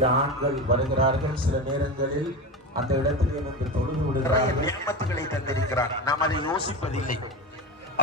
சில ஆண்கள் வருகிறார்கள் சில நேரங்களில் அந்த இடத்தில் இருந்து தொழுது விடுகிறார்கள் நியமத்துகளை தந்திருக்கிறார் நாம் அதை யோசிப்பதில்லை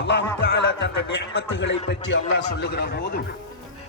அல்லாஹு தஆலா தந்த நியமத்துகளை பற்றி அல்லாஹ் சொல்லுகிற போது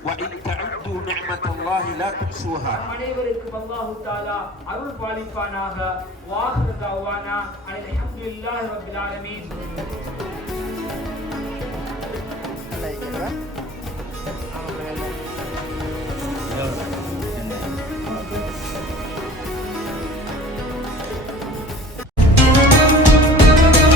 وَإِن تَعُدُّوا نِعْمَةَ اللَّهِ لَا تُحْصُوهَا நம் அனைவருக்கும் அல்லாஹு தாலா அருள் பாலிப்பானாக வாஹர் தவானா அல்ஹம்துலில்லாஹி ரப்பில் ஆலமீன்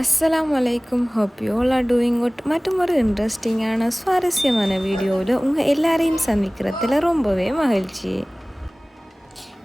அஸ்லாம் வலைக்கும் hope you all are doing good மற்றும் ஒரு இன்ட்ரெஸ்டிங்கான சுவாரஸ்யமான வீடியோவில் உங்கள் எல்லாரையும் சந்திக்கிறதுல ரொம்பவே மகிழ்ச்சி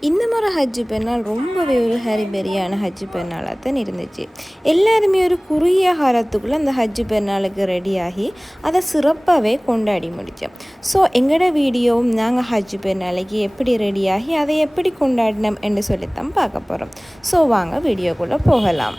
இந்த முறை ஹஜ்ஜு பெருநாள் ரொம்பவே ஒரு ஹரிபெரியான ஹஜ்ஜு பெருநாளாக தான் இருந்துச்சு எல்லாருமே ஒரு குறுகிய காலத்துக்குள்ளே அந்த ஹஜ்ஜு பெருநாளுக்கு ரெடியாகி அதை சிறப்பாகவே கொண்டாடி முடித்தோம் ஸோ எங்களோட வீடியோவும் நாங்கள் ஹஜ்ஜு பெருநாளைக்கு எப்படி ரெடியாகி அதை எப்படி கொண்டாடினோம் என்று சொல்லித்தான் பார்க்க போகிறோம் ஸோ வாங்க வீடியோக்குள்ளே போகலாம்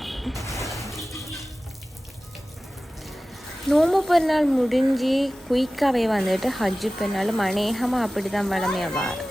நோம்பு பெருநாள் முடிஞ்சு குயிக்காகவே வந்துட்டு ஹஜ்ஜு பெருநாளும் அநேகமாக அப்படி தான் வளமையாக வார்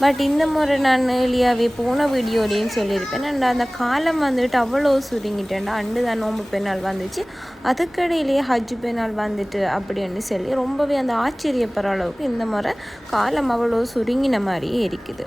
பட் இந்த முறை நான் ஏர்லியாகவே போன வீடியோலேயும் சொல்லியிருப்பேன் அண்ட் அந்த காலம் வந்துட்டு அவ்வளோ சுருங்கிட்டேன்டா அண்டு தான் நோம்பு பெருநாள் வந்துச்சு அதுக்கடையிலேயே ஹஜ்ஜு பெருநாள் வந்துட்டு அப்படின்னு சொல்லி ரொம்பவே அந்த ஆச்சரியப்படுற அளவுக்கு இந்த முறை காலம் அவ்வளோ சுருங்கின மாதிரியே இருக்குது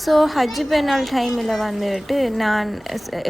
ஸோ ஹஜ் பெருநாள் டைமில் வந்துட்டு நான்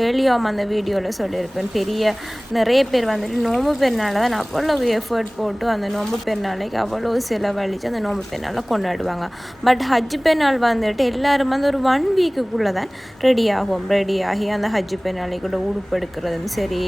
ஏர்லியாம் அந்த வீடியோவில் சொல்லியிருப்பேன். பெரிய நிறைய பேர் வந்துட்டு நோம்பு பெருநாளை தான் அவ்வளோ எஃபர்ட் போட்டு அந்த நோம்பு பெருநாளைக்கு அவ்வளோ செலவழித்து அந்த நோம்பு பெருநாளை கொண்டாடுவாங்க. பட் ஹஜ்ஜு பெருநாள் வந்துட்டு எல்லாரும் வந்து ஒரு ஒன் வீக்குக்குள்ளே தான் ரெடி ஆகும். ரெடி ஆகி அந்த ஹஜ் பெருநாளைக்கு கூட உடுப்பு எடுக்கிறதும் சரி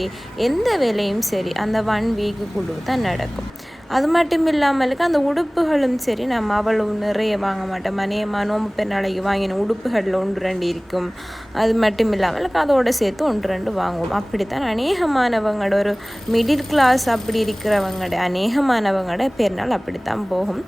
எந்த வேலையும் சரி அந்த ஒன் வீக்குக்குள்ளே தான் நடக்கும். அது மட்டும் இல்லாமலுக்கு அந்த உடுப்புகளும் சரி நம்ம அவ்வளவு நிறைய வாங்க மாட்டோம். அநேகமாக நோம்பு பெருநாளைக்கு வாங்கின உடுப்புகளில் ஒன்று ரெண்டு இருக்கும். அது மட்டும் இல்லாமலுக்கு அதோட சேர்த்து ஒன்று ரெண்டு வாங்குவோம். அப்படித்தான் அநேகமானவங்களோட ஒரு மிடில் கிளாஸ் அப்படி இருக்கிறவங்களோட அநேகமானவங்களோட பெருநாள் அப்படித்தான் போகும்.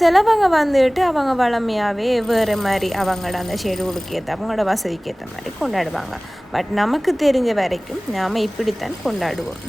சிலவங்க வந்துட்டு அவங்க வளமையாகவே வேறு மாதிரி அவங்களோட அந்த ஷெடியூலுக்கு ஏற்ற அவங்களோட வசதிக்கு ஏற்ற மாதிரி கொண்டாடுவாங்க. பட் நமக்கு தெரிஞ்ச வரைக்கும் நாம் இப்படித்தான் கொண்டாடுவோம்.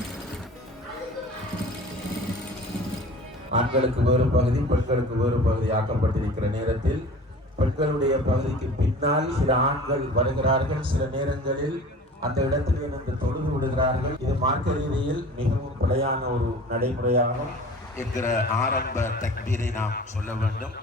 ஆண்களுக்கு வேறு பகுதி பெண்களுக்கு வேறு பகுதி ஆக்கப்பட்டிருக்கிற நேரத்தில் பெண்களுடைய பகுதிக்கு பின்னால் சில ஆண்கள் வருகிறார்கள். சில நேரங்களில் அந்த இடத்தில் இருந்து தொழுது விடுகிறார்கள். இது மார்க்க ரீதியில் மிகவும் பிழையான ஒரு நடைமுறையாகும் இருக்கிற ஆரம்ப தக்பீரை நாம் சொல்ல வேண்டும்.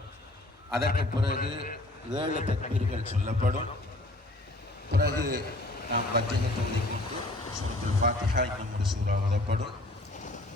அதற்கு பிறகு ஏழு தக்பீர்கள் சொல்லப்படும். பிறகு நாம் வஜ்ஜக கொண்டு சூரத்துல் ஃபாத்திஹா இன்னும் ஒரு சூறா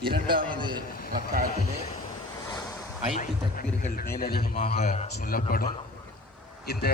இரண்டாவது பக்காத்திலே ஐந்து தக்பீர்கள் மேலதிகமாக சொல்லப்படும். இந்த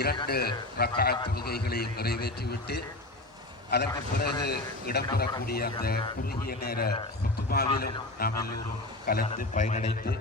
இரண்டு ரக்கா தொழுகைகளை நிறைவேற்றிவிட்டு அதற்கு பிறகு இடம்பெறக்கூடிய அந்த குறுகிய நேர சுத்துமாவிலும் நாம் எல்லோரும் கலந்து பயனடைந்து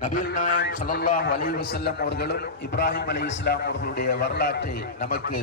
நபிகள் நாயம் சொல்லல்லாஹ் அலைஹி வஸல்லம் அவர்களும் இப்ராஹிம் அலி இஸ்லாம் அவர்களுடைய வரலாற்றை நமக்கு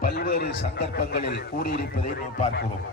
பல்வேறு சந்தர்ப்பங்களில் கூறியிருப்பதை நாம் பார்க்கிறோம்.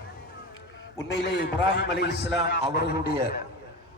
உண்மையிலே இப்ராஹிம் அலி இஸ்லாம் அவர்களுடைய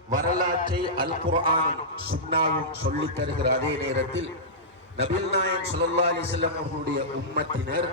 வரலாற்றை அல் குர்ஆன் சுன்னாவும் சொல்லி தருகிற அதே நேரத்தில் நபில் நாயன் சுல்லா அலிஸ்லாம் அவர்களுடைய உம்மத்தினர்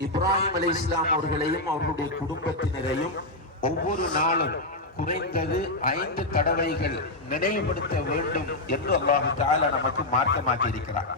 இப்ராஹிம் அலி இஸ்லாம் அவர்களையும் அவர்களுடைய குடும்பத்தினரையும் ஒவ்வொரு நாளும் குறைந்தது ஐந்து தடவைகள் நினைவுபடுத்த வேண்டும் என்று அல்லாஹு தாலா நமக்கு மார்க்கமாக்கி இருக்கிறார்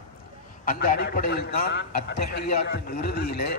அந்த அடிப்படையில் தான் அத்தகையாத்தின் இறுதியிலே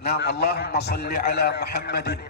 நாம் அல்லாஹும் அலா முஹம்மதின்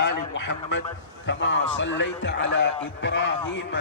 ஆலி முஹம்மத் كما صليت على إبراهيم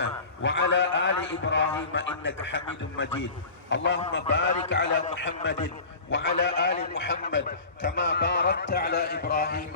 وعلى آل إبراهيم إنك حميد مجيد اللهم بارك على محمد وعلى آل محمد كما باركت على إبراهيم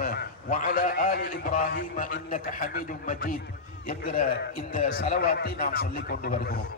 وعلى آل إبراهيم إنك حميد مجيد என்கிற இந்த சலவாத்தை நாம் சொல்லிக் கொண்டு வருகிறோம்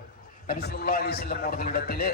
நபி ஸல்லல்லாஹு அலைஹி வஸல்லம் அவர்களிடத்திலே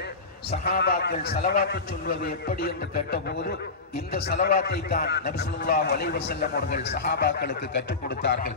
சஹாபாக்கள் சலவாத்தை சொல்வது எப்படி என்று கேட்டபோது இந்த செலவாத்தை தான் நபிசுல்லா ஸல்லல்லாஹு அவர்கள் சஹாபாக்களுக்கு கற்றுக் கொடுத்தார்கள்.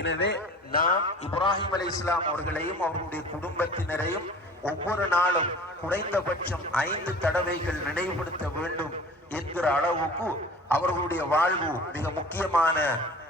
எனவே நாம் இப்ராஹிம் அலி இஸ்லாம் அவர்களையும் அவர்களுடைய குடும்பத்தினரையும் ஒவ்வொரு நாளும் குறைந்தபட்சம் ஐந்து தடவைகள் நினைவுபடுத்த வேண்டும் என்கிற அளவுக்கு அவர்களுடைய வாழ்வு மிக முக்கியமான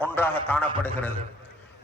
ஒன்றாக காணப்படுகிறது.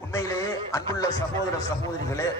உண்மையிலேயே அன்புள்ள சகோதர சகோதரிகளே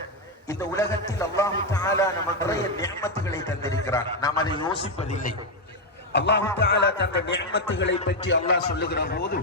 இந்த உலகத்தில் அல்லாஹு தாலா நமக்கு நிறைய நியமத்துகளை தந்திருக்கிறார் நாம் அதை யோசிப்பதில்லை. அல்லாஹு தாலா நியமத்துகளை பற்றி அல்லாஹ் சொல்லுகிற போது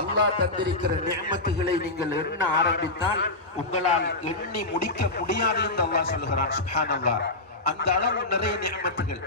அல்லாஹ் தந்திருக்கிற நியமத்துகளை நீங்கள் எண்ண ஆரம்பித்தால் உங்களால் எண்ணி முடிக்க முடியாது என்று அல்லாஹ் சொல்லுகிறான். சுஹான் அல்லாஹ் அந்த அளவு நிறைய நியமத்துகள்.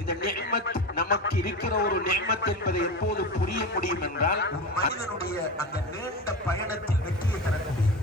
இந்த நியமத் நமக்கு இருக்கிற ஒரு நியமத் என்பதை எப்போது புரிய முடியும் என்றால் மனிதனுடைய அந்த நீண்ட பயணத்தில் வெற்றியை தர முடியும்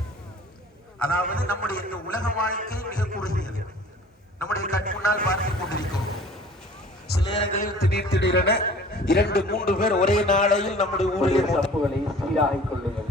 அதாவது நம்முடைய இந்த உலக வாழ்க்கை மிக குறுகியது. நம்முடைய கண் முன்னால் பார்த்துக் கொண்டிருக்கிறோம். சில நேரங்களில் திடீர் திடீரென இரண்டு மூன்று பேர் ஒரே நாளையில் நம்முடைய ஊரில் தப்புகளை சீராகிக் கொள்ளுங்கள்.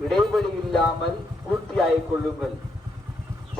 இடைவெளி இல்லாமல் பூர்த்தியாகிக் கொள்ளுங்கள்.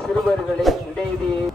சிறுவர்களை இடையிடையே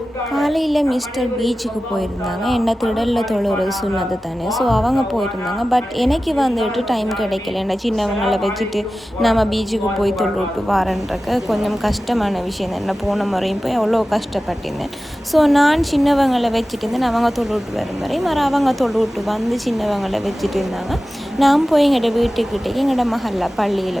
아. காலையில் மிஸ்டர் பீச்சுக்கு போயிருந்தாங்க. என்ன திடலில் தொழுறது சொன்னது தானே. ஸோ அவங்க போயிருந்தாங்க. பட் எனக்கு வந்துட்டு டைம் கிடைக்கல. என்ன சின்னவங்களை வச்சுட்டு நம்ம பீச்சுக்கு போய் தொழுவிட்டு வரன்றக்க கொஞ்சம் கஷ்டமான விஷயம் தான். என்ன போன முறையும் போய் அவ்வளோ கஷ்டப்பட்டிருந்தேன். ஸோ நான் சின்னவங்களை வச்சுட்டு இருந்தேன் அவங்க தொழுவிட்டு வரும் வரை மறு அவங்க தொழுவிட்டு வந்து சின்னவங்களை வச்சுட்டு இருந்தாங்க நான் போய் எங்களோட வீட்டுக்கிட்டே எங்களோட மஹல்லா பள்ளியில்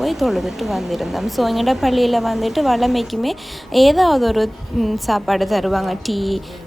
போய் தொழுதுட்டு வந்திருந்தோம். ஸோ எங்களோட பள்ளியில் வந்துட்டு வளமைக்குமே ஏதாவது ஒரு சாப்பாடு தருவாங்க. டீ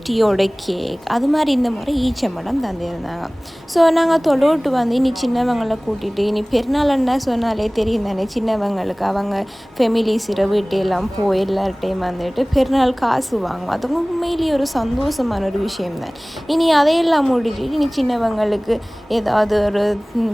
டீயோட கேக் அது மாதிரி இந்த முறை ஈச்சம்பழம் தந்திருந்தாங்க. ஸோ நாங்கள் தொழுவிட்டு வந்து இனி சின்னவங்களை கூட்டிகிட்டு இனி பெருநாளன்னா சொன்னாலே தெரியும் தானே சின்னவங்களுக்கு அவங்க ஃபெமிலிஸ் வீட்டு எல்லாம் போய் எல்லார்ட்டையும் வந்துட்டு பெருநாள் காசு வாங்குவோம் அது உண்மையிலேயே ஒரு சந்தோஷமான ஒரு விஷயம்தான் இனி அதையெல்லாம் முடிச்சுட்டு இனி சின்னவங்களுக்கு ஏதாவது ஒரு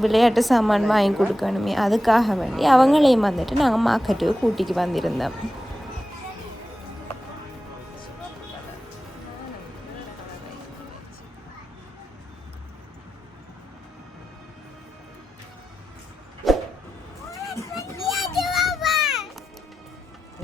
விளையாட்டு சாமான் வாங்கி கொடுக்கணுமே அதுக்காக வேண்டி அவங்களையும் வந்துட்டு நாங்கள் மார்க்கெட்டுக்கு கூட்டிக்கு வந்திருந்தோம்.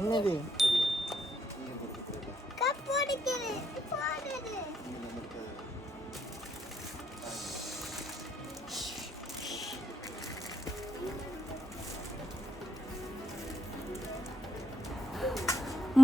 Look at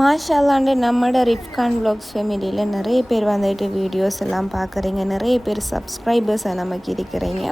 மாஷாலாண்டு நம்மளோட ரிப்கான் vlogs ஃபேமிலியில் நிறைய பேர் வந்துட்டு வீடியோஸ் எல்லாம் பார்க்குறீங்க. நிறைய பேர் சப்ஸ்கிரைபர்ஸை நமக்கு இருக்கிறீங்க.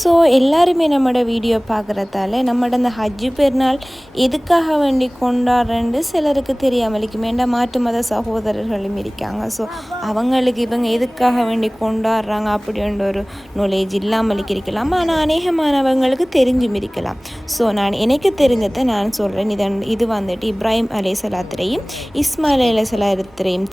ஸோ எல்லாருமே நம்மட வீடியோ பார்க்குறதால நம்மட அந்த ஹஜ்ஜு பெருநாள் எதுக்காக வேண்டி கொண்டாடுறேன்னு சிலருக்கு தெரியாமலுக்கு வேண்டாம் மாற்று மத சகோதரர்களும் இருக்காங்க. ஸோ அவங்களுக்கு இவங்க எதுக்காக வேண்டி கொண்டாடுறாங்க அப்படின்ற ஒரு நாலேஜ் இல்லாமலுக்கு இருக்கலாம். ஆனால் அநேகமானவங்களுக்கு தெரிஞ்சும் இருக்கலாம். ஸோ நான் எனக்கு தெரிஞ்சதை நான் சொல்கிறேன் இதன் இது வந்துட்டு இப்ராஹிம் அலேசலாத்திரையும் இஸ்மாயில் அலை சலாத்திரையும்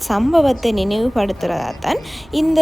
சம்பவத்தை நினைவுபடுத்துகிறதா தான் இந்த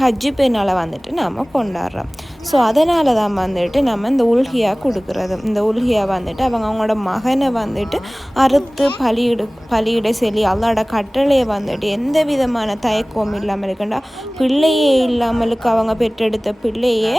ஹஜ்ஜு பெருநாளை வந்துட்டு நாம் கொண்டாடுறோம். ஸோ அதனால தான் வந்துட்டு நம்ம இந்த உல்ஹியா கொடுக்குறது. இந்த உல்ஹியா வந்துட்டு அவங்க அவங்களோட மகனை வந்துட்டு அறுத்து பலியிடு பலியிட சொல்லி அல்லாட கட்டளையை வந்துட்டு எந்த விதமான தயக்கமும் இல்லாமல் இருக்குண்டா? பிள்ளையே இல்லாமலுக்கு அவங்க பெற்றெடுத்த பிள்ளையே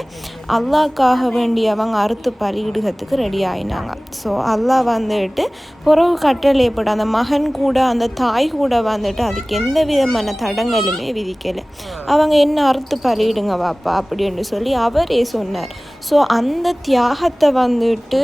அல்லாஹ்க்காக வேண்டி அவங்க அறுத்து பலியிடுகிறதுக்கு ரெடி ஆயினாங்க. ஸோ அல்லாஹ் வந்துட்டு புறவு கட்டளை போட அந்த மகன் கூட அந்த தாய் கூட வந்துட்டு அதுக்கு எந்த விதமான தடங்களுமே விதிக்கலை. அவங்க என்ன அறுத்து பலியிடுங்க வாப்பா அப்படின்னு சொல்லி அவர் சொன்னார். ஸோ அந்த தியாகத்தை வந்துட்டு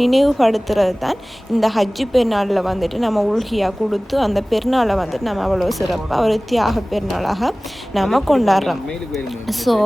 நினைவுபடுத்துறது தான் இந்த ஹஜ்ஜு பெருநாளில் வந்துட்டு நம்ம உல்ஹியா கொடுத்து அந்த பெருநாளை வந்துட்டு நம்ம அவ்வளோ சிறப்பாக ஒரு தியாக பெருநாளாக நம்ம கொண்டாடுறோம். ஸோ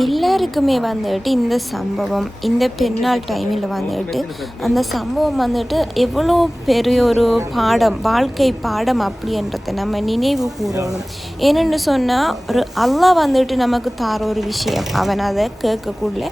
எல்லாருக்குமே வந்துட்டு இந்த சம்பவம் இந்த பெருநாள் டைமில் வந்துட்டு அந்த சம்பவம் வந்துட்டு எவ்வளோ பெரிய ஒரு பாடம் வாழ்க்கை பாடம் அப்படின்றத நம்ம நினைவு கூறணும். ஏன்னு சொன்னால் ஒரு அல்லாஹ் வந்துட்டு நமக்கு தார ஒரு விஷயம். அவன் அதை கேட்கக்குள்ள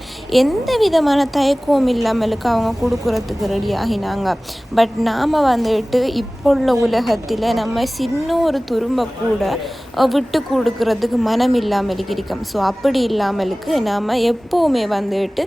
எந்த விதமான தயக்கமும் இல்லாமலுக்கு அவங்க கொடுக்குறதுக்கு ரெடி ஆகினாங்க பட் நாம் வந்துட்டு இப்போ உள்ள உலகத்தில் நம்ம சின்ன ஒரு துரும்ப கூட விட்டு கொடுக்கறதுக்கு மனம் இல்லாமல் இருக்கோம் ஸோ அப்படி இல்லாமல் இல்லாமலுக்கு நாம் எப்போவுமே வந்துட்டு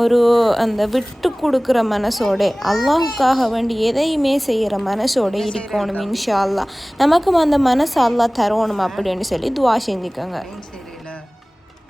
ஒரு அந்த விட்டு கொடுக்குற மனசோட அல்லாஹுக்காக வேண்டி எதையுமே செய்கிற மனசோட இருக்கணும் இன்ஷா அல்லாஹ் நமக்கும் அந்த மனசு அல்லாஹ் தரணும் அப்படின்னு சொல்லி துவா செஞ்சுக்கோங்க. ட்ரெயின் செய்கிறீல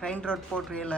ட்ரெயின் ரோட் போட்டுறீல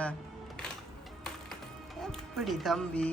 எப்படி தம்பி?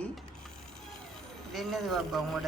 இது என்னது பாப்பா உங்களோட?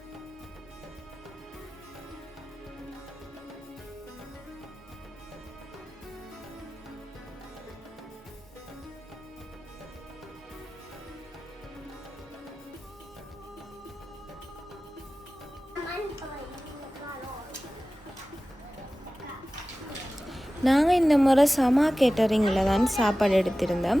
நாங்கள் இந்த முறை சமா கேட்டரிங்கில் தான் சாப்பாடு எடுத்திருந்தோம்.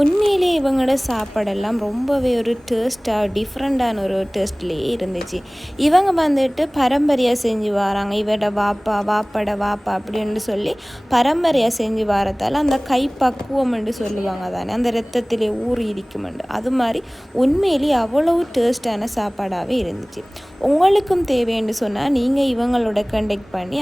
உண்மையிலே இவங்களோட சாப்பாடெல்லாம் ரொம்பவே ஒரு டேஸ்ட்டாக டிஃப்ரெண்ட்டான ஒரு டேஸ்ட்லேயே இருந்துச்சு. இவங்க வந்துட்டு பரம்பரையாக செஞ்சு வராங்க. இவட வாப்பா வாப்பட வாப்பா அப்படின்னு சொல்லி பரம்பரையாக செஞ்சு வரத்தால் அந்த கை பக்குவம்னு சொல்லுவாங்க தானே அந்த ரத்தத்திலே ஊறி இருக்குமெண்டு அது மாதிரி உண்மையிலேயே அவ்வளவு டேஸ்டான சாப்பாடாகவே இருந்துச்சு. உங்களுக்கும் தேவைன்னு சொன்னால் நீங்கள் இவங்களோட கண்டெக்ட் பண்ணி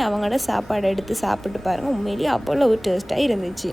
அவங்களோட சாப்பாடு எடுத்து சாப்பிட்டு பாருங்கள் உண்மையிலேயே அவ்வளவு டேஸ்ட்டாக இருந்துச்சு.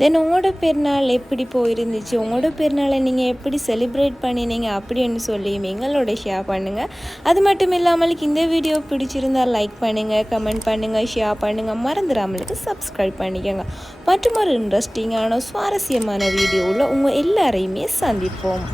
தென் உங்களோட பெருநாள் எப்படி போயிருந்துச்சு? உங்களோட பெருநாளை நீங்கள் எப்படி செலிப்ரேட் பண்ணினீங்க? அப்படின்னு சொல்லி எங்களோட ஷேர் பண்ணுங்கள் அது மட்டும் இல்லாமலுக்கு இந்த வீடியோ பிடிச்சிருந்தால் லைக் பண்ணுங்கள் கமெண்ட் பண்ணுங்கள் ஷேர் பண்ணுங்கள் மறந்துடாமலுக்கு சப்ஸ்கிரைப் பண்ணிக்கோங்க. மற்றும் ஒரு இன்ட்ரெஸ்டிங்கான சுவாரஸ்யமான வீடியோவில் உங்கள் எல்லாரையுமே சந்திப்போம்.